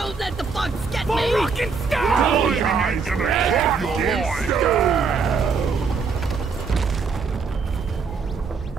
Don't let the bugs get For me! rock and stone! I'm gonna have your life!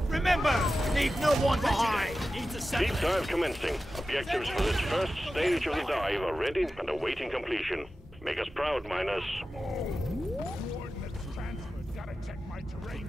Remember, leave no one behind. Deep dive commencing. Objectives for this first stage of the dive are ready and awaiting completion. Make us proud, miners. Coordinates transferred. Gotta check my terrain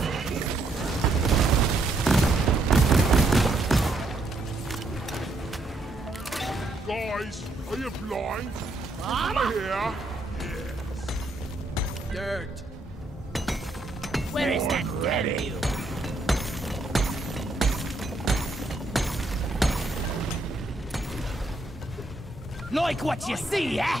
Like what you see, eh?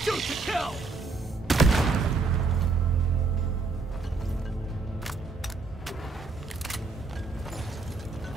Shoot to kill!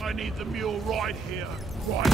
I need the mule right here. Right.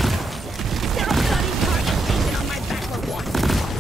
There are bloody targets painted on my back for once!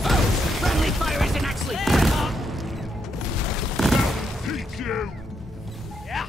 Oh! Friendly fire you! Yeah?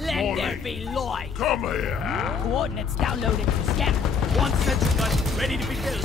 Let Molly. there be light! Come here! Coordinates downloaded to scanner. One sentry gun ready to be killed.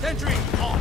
Sentry on.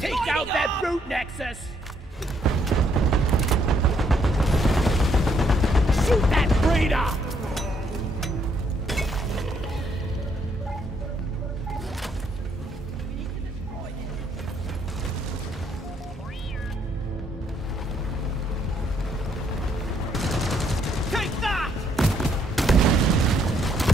Take Lighting out that up! Brood Nexus. Shoot that breeder.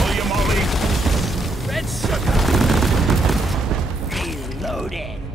William Ollie! Red sugar. Reloaded.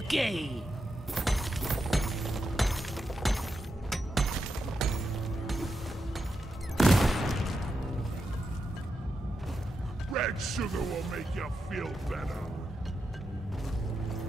Looky! Red sugar will make you feel better.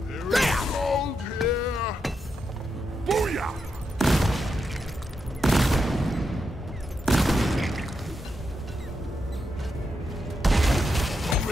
There is gold here! Booyah!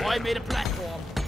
I made a platform.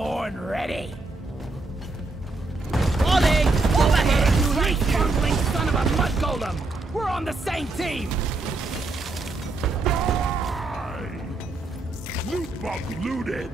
Born ready. Ollie! Over here, you late fumbling son of a mud golem! We're on the same team! Die! Loot bug looted!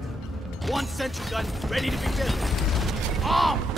One sentry gun ready to be built. Arm!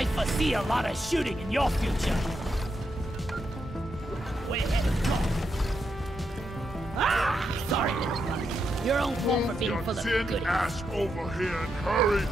I foresee a lot of shooting in your future. Way ahead of God. Ah! Sorry, little one. Your own fault for Move being your full of tin goodies. ass over here and hurry,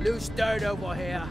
please. Loose dirt over here.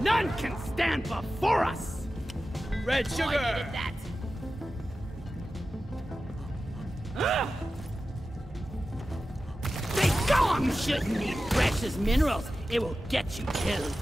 None can stand before us! Red Oh, sugar! Precious minerals. It will get you killed.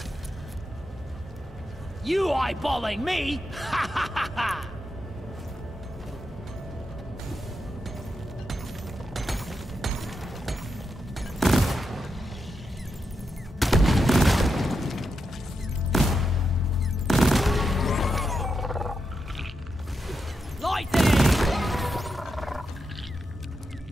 You eyeballing me? Ha ha ha ha!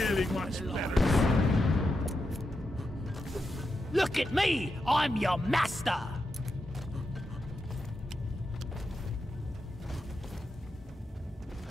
Feeling much better. Look at me! I'm your master!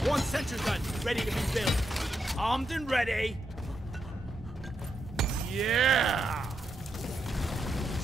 One sentry gun ready to be built. Armed and ready. Yeah!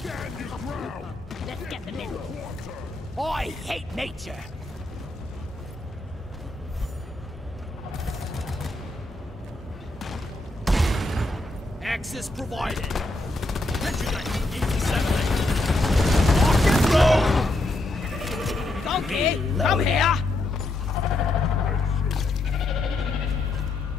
Stand your ground. Let's get the minerals. I hate nature. Access provided. Sentry gun needs assembly. Rock and roll! Donkey, come here!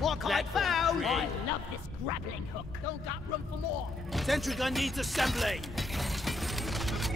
Look, I found! I love this grappling hook. Don't got room for more. Sentry gun needs assembly.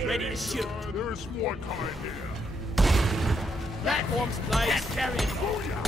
Ready to shoot. Uh, there's more coming here. Platforms placed. Carrying. Yeah! Loaded.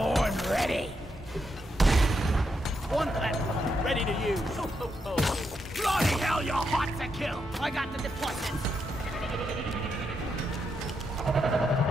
Born ready. One platform ready to use. Ho, ho, ho. Bloody hell, you're hot to kill. I got the deployment.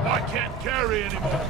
I can't carry anymore.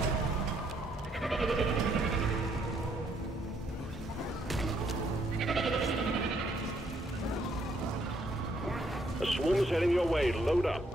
A swarm is heading your way. Load up.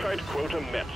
Morkite quota met.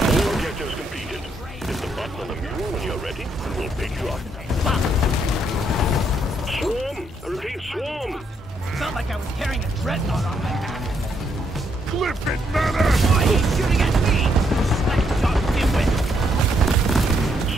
All objectives completed. Hit the button on the mule when you're ready, and we'll pick you up. Swarm! I repeat, swarm! Felt like I was carrying a dreadnought on my back. Clip it, Manor! Why he's shooting at me? Dimwit.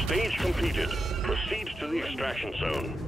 Stage completed. Proceed to the extraction zone.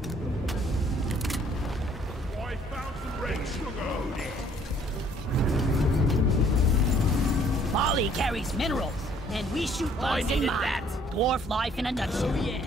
carries minerals, and we shoot bugs in mines. That. Dwarf life in a nutshell. Oh, yeah.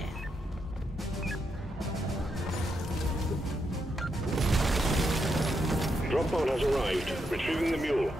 Drop pod has arrived. Retrieving the mule.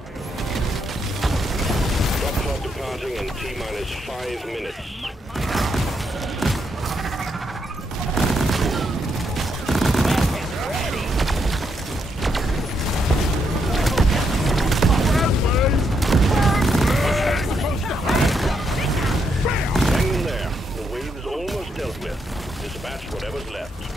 Drop pod departing in T-minus five minutes.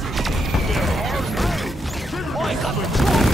There are no! I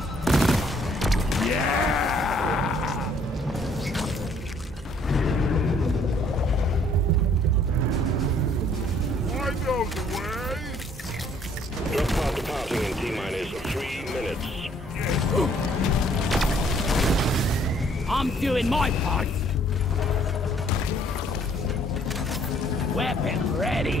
I'm ready.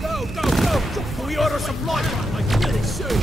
Go, go, go! We order some run. I get it soon.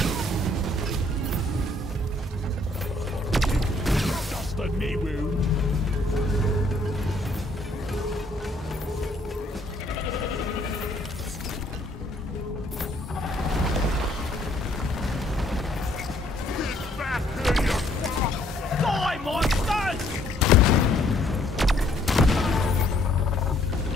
Just a knee wound.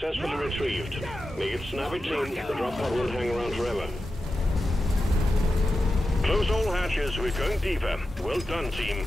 successfully retrieved. Make it snappy team, the drop pod won't hang around forever. Close all hatches, we're going deeper. Well done, team.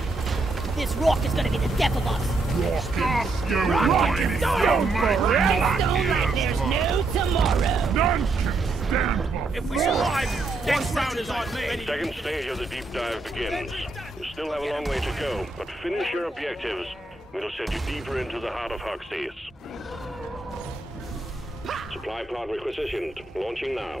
Supply pod requisitioned. Launching now.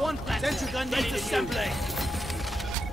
One sentry gun needs assembly.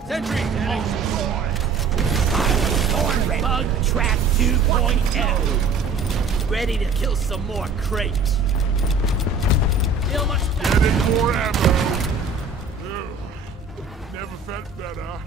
Sentry. Bug trap 2.0. Ready to kill some more crates. Feel much Getting more ammo. Ugh. Never felt better.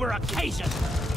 Sober occasion.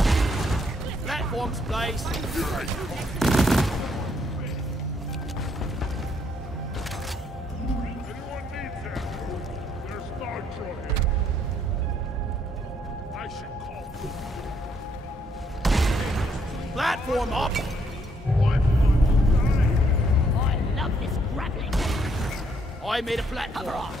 I made a platform. Cover off.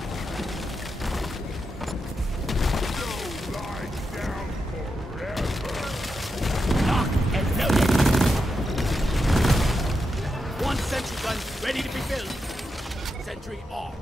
Ready to be filled. Sentry armed.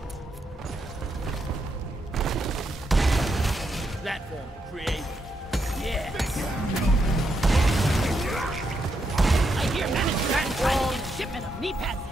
Platform created. Yes. I hear management trying to shipment of knee pads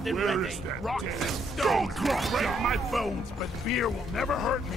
armed and where ready. is that? Rock and stone could break my bones, but beer will never hurt me.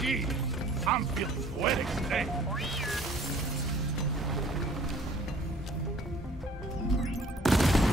Gee, I'm feeling poetic today.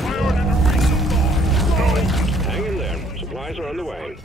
I ordered a resupply. Go. Hang in there. Supplies are on the way.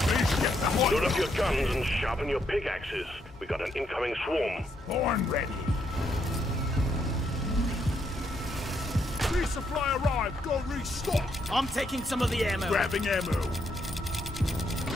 Spaceship. Load up your guns and sharpen your pickaxes. We got an incoming swarm. Born ready. Resupply arrived. Go restock. I'm taking some of the ammo. Grabbing ammo.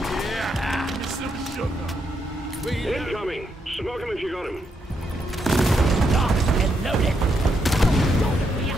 Yeah, some sugar. Reload. Incoming. Smoke him if you got him. locked and loaded. Oh, Hold it for ya.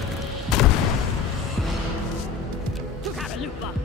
Took out a loot box.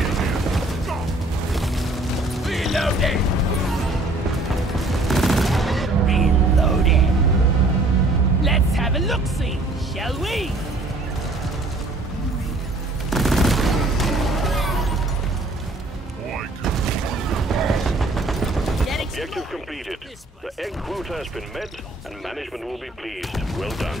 Quota has been met, and management will be pleased. Well done.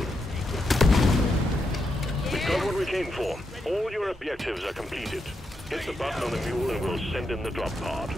We got what we came for. All your objectives are completed. Hit the button on the mule and we'll send in the drop pod.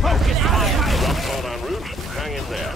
Focus fire! Drop pod en route. Hang in there.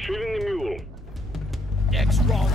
Retrieving the mule. Next round,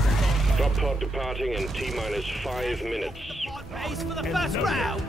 Drop pod departing in T minus five minutes. On pace for the first round.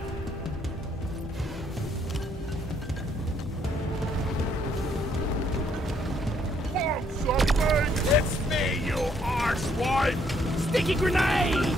Want something? It's me, you arsewipe! Sticky grenade!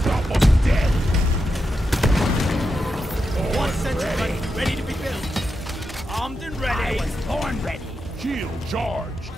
Stop him dead! One sentry gun ready to be built. Armed and ready. I was born ready. Shield charged!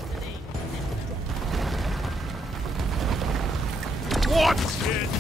What's it?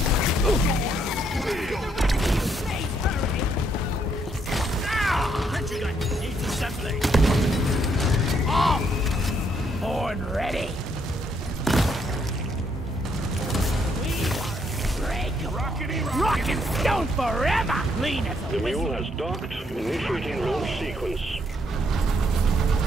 Born ready. Rock and stone forever. Lean as a The mule has docked, initiating launch sequence.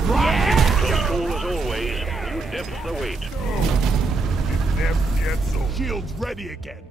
Yeah! Close call as always. You depth the weight. Yet, so shield's ready again.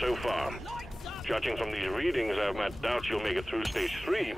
So far. Judging from these readings, I have not doubt you'll make it through stage three,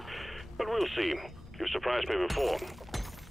but we'll see. You've surprised me before.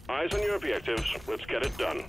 Eyes on your objectives. Let's get it done.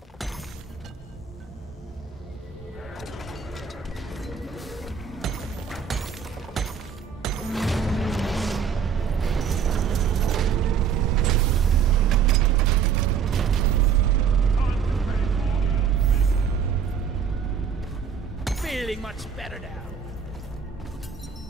Feeling much better now.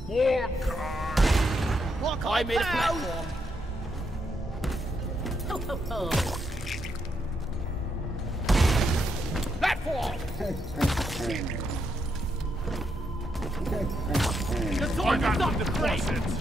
More cars! Walk I on made a down. platform. Ho, ho, ho. Platform! The I sword is not the great! deposits.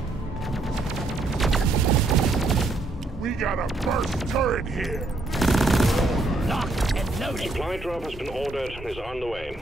We got a burst turret here. Locked and loaded. Supply drop has been ordered and is on the way.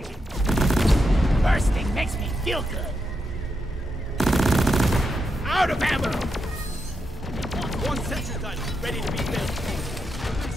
Bursting makes me feel good. Out of ammo! One sensor gun ready to be built.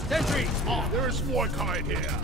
Sentries off. Oh, there's more kind here.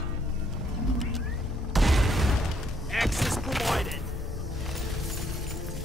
Access provided.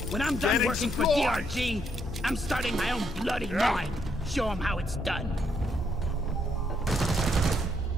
When I'm done Getting working for supplies. DRG, I'm starting my own bloody Yeah. mine. Show them how it's done.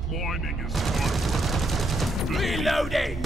Mining is hard. Reloading!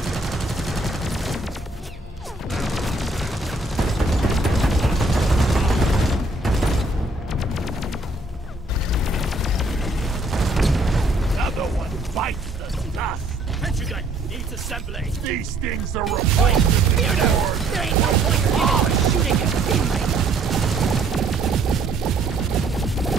These things are repulsive to yours. There ain't no point in oh. shooting at teammates.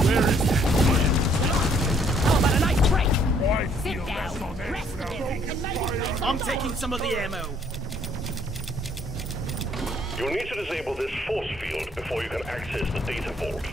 Where is that How about a nice break? I Sit down, rest now, and maybe I'm taking some of the ammo. You'll need to disable this force field before you can access the data vault.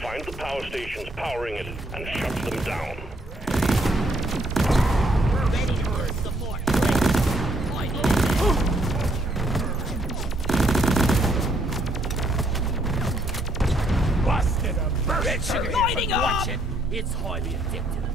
Find the power stations powering it and shut them down. Ready for support. Busted a Red Lighting up! Watch it. It's highly addictive.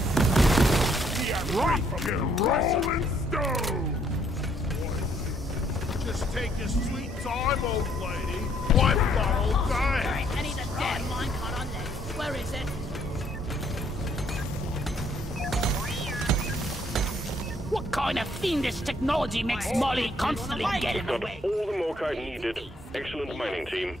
Fiendish technology makes Molly constantly get in the Got way? all the Morkite needed. Excellent mining team.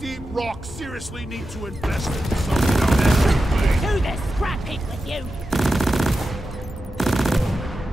Deep Rock seriously need to invest in something on everything. To the scrap heap with you!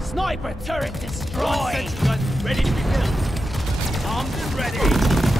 Sniper turret One destroyed! sentry gun ready to be built. Armed and ready.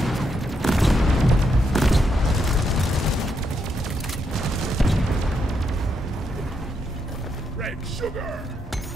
Red sugar.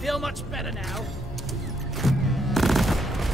Feel much better now.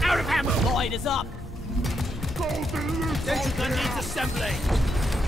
Out of ammo! Light is up. Golden loot. Sentry gun needs assembly.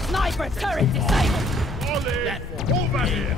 Sniper turret disabled! Ollie, Platform. over here.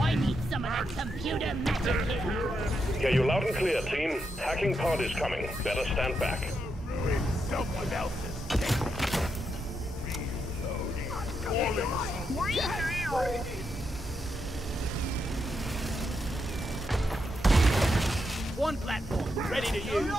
I need some of that computer magic here! Yeah, you're loud and clear, team. Hacking pod is coming. Better stand back. ruin someone else's day. Reloading. Ollie, One platform, ready to use.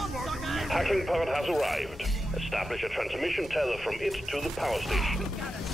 Hacking pod has arrived. Establish a transmission tether from it to the power station.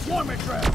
Swarmer drone.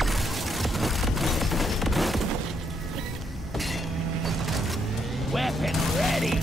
Weapon ready.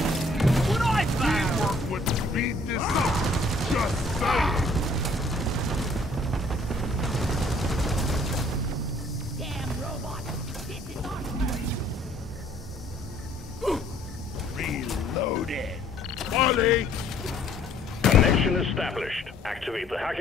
What I found? Teamwork would speed this up. Just saying. Damn robot! This is our turn! Reloaded. Molly! Connection established.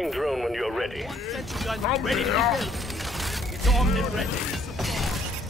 Activate the drone when you're ready. Sentry gun Come ready to be here. built. It's armed and ready.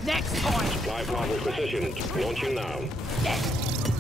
Next point! Supply pod positioned. Launching now. Yes.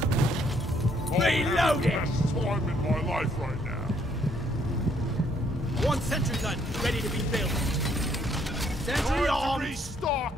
Reloaded. Best time in my life right now. One sentry gun ready to be built. Sentry Time to armed. restock.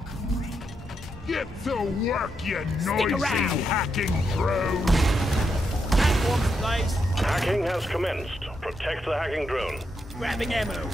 Get to work, you noisy around. hacking drone. Platform in place. Hacking has commenced. Protect the hacking drone. Grabbing ammo.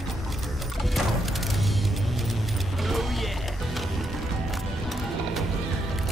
Oh yeah.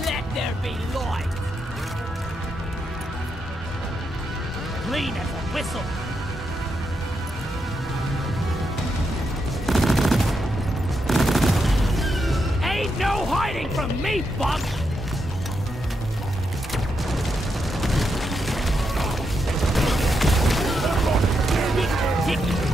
Let there be light! Clean as a whistle! Ain't no hiding from me, Buck!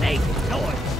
Make noise!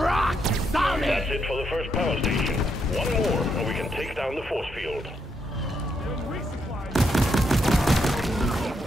Rock solid! That's it for the first power station. One more, and we can take down the force field.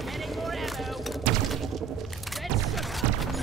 Adding more ammo! Red sugar!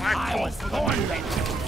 I was born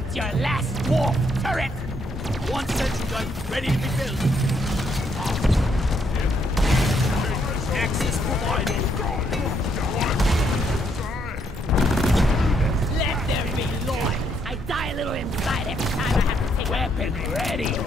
have sniped your last wolf turret! One sentry gun ready to be built. Access provided. Let there be Lloyd! I die a little inside every time I have to take weapon ready!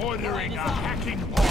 Ordering a hacking pod.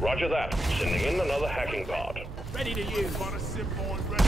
Roger that. Sending in another hacking pod. Ready to use. Got a symbol and ready.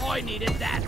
I needed that.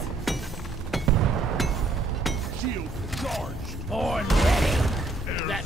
Shield charged. Born ready! That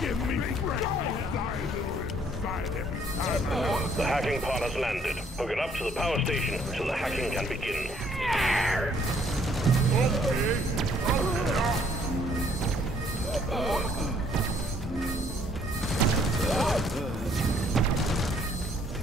Give me strength. Die a little inside every time I The hacking pod has landed. Hook it up to the power station so the hacking can begin. Okay.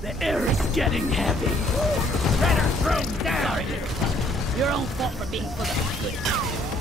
The air is getting heavy! Redder, throw down! Sorry, Your own fault for being full of good.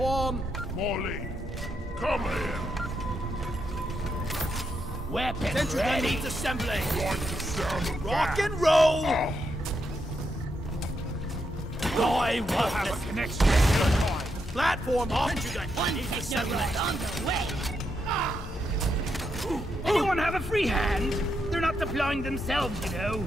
Platform! Molly, come here. Weapon Sentry gun ready! needs assembling. Want the sound of Rock and roll! Oh, I want have a connection. Platform off. One Sentry gun needs techno assembling. is on the way! Anyone have a free hand? They're not deploying themselves, you know.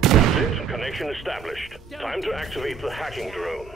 That's it. Connection established. Time to activate the hacking drone.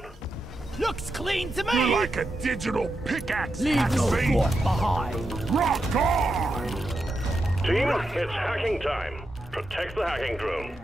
Looks clean to me! You're me! like a digital pickaxe, Leave no Haxby. thought behind! Rock on! Team, it's hacking time. Protect the hacking drone.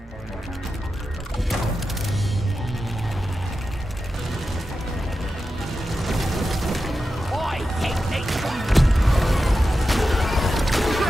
I take nature!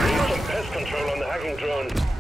Need some pest control on the hacking drone.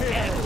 2.0!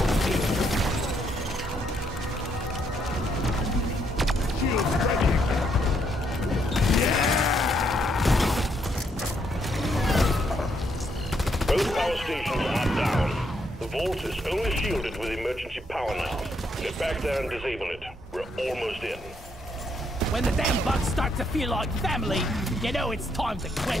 Family, you know it's time to quit.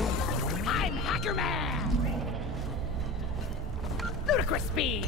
I'm Hacker Man! Ludicrous speed!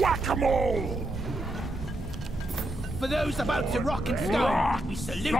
Whack-a-mole. For those about to rock and stone, we salute you!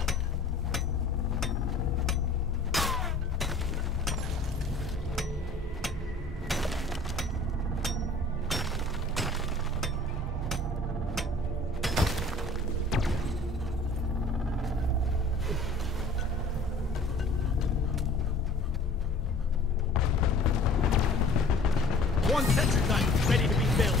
One sentry gun ready to be filled.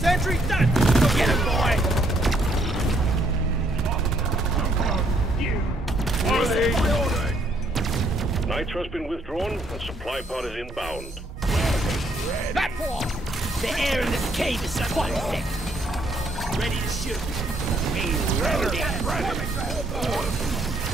Sentry done! Go get him, boy! Nitra's been withdrawn and supply pod is inbound. Back wall! The air in this cave is toxic. Ready to shoot. Reloading.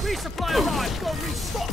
Resupply arrived! Go restock!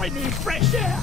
I need fresh air.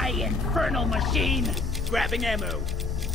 Die, infernal machine! Grabbing ammo.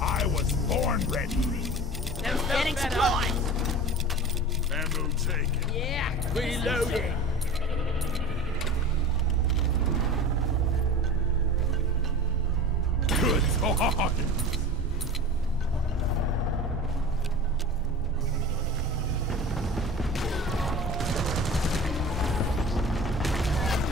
I was born ready. Getting supplies. Ammo taken. Yeah. Reloading.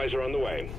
Supplies are on the way.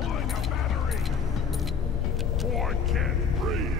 Pulling a battery. Boy can't breathe.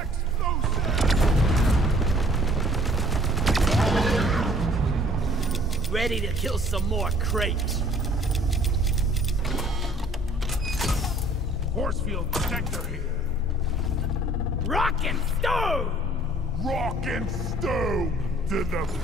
Explosive! Ready to kill some more crates.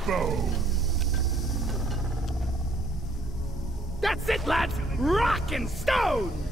Bone. That's it, lads! Rock and stone!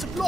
Getting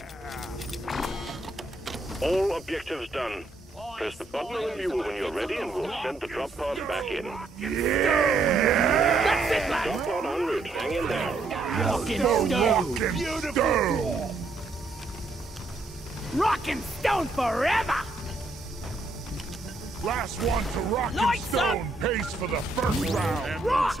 Rock Lights Stone up. pays for the first round. And Rock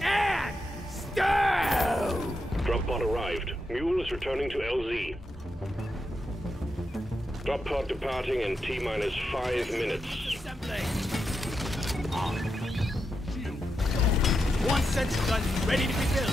and Stone! Drop pod arrived. Mule is returning to LZ. Drop pod departing in T-minus five minutes. One sentry gun ready to be built.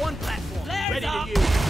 One platform Flares ready up. to use.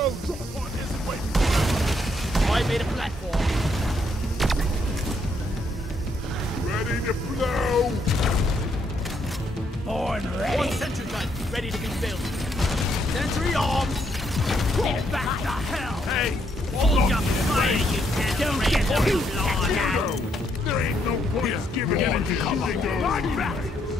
go. I made a platform.